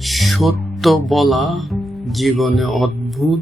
সত্য বলা জীবনে অদ্ভুত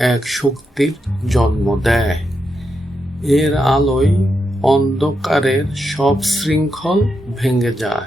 এক শক্তির জন্ম দেয়। এর আলোয় অন্ধকারের সব শৃঙ্খল ভেঙে যায়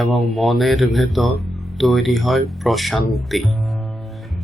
এবং মনের ভেতর তৈরি হয় প্রশান্তি।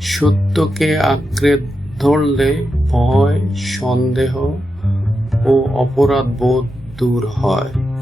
সত্যকে আঁকড়ে ধরলে ভয়, সন্দেহ ও অপরাধ বোধ দূর হয়।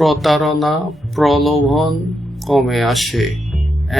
প্রতারণা, প্রলোভন কমে আসে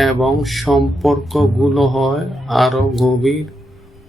এবং সম্পর্কগুলো হয় আরও গভীর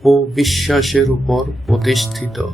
ও বিশ্বাসের উপর প্রতিষ্ঠিত।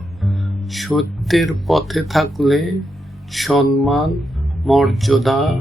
সত্যের পথে থাকলে সম্মান, মর্যাদা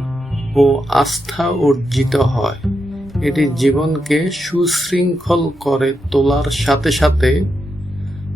ও আস্থা অর্জিত হয়। এটি জীবনকে সুশৃঙ্খল করে তোলার সাথে সাথে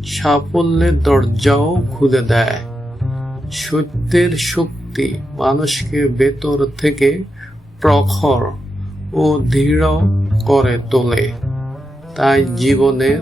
সাফল্যের দরজাও খুলে দেয়। সত্যের শক্তি মানুষকে ভেতর থেকে প্রখর ও দৃঢ় করে তোলে। তাই জীবনের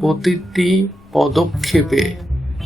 প্রতিটি পদক্ষেপে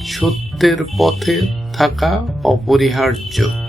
সত্যের পথে থাকা অপরিহার্য।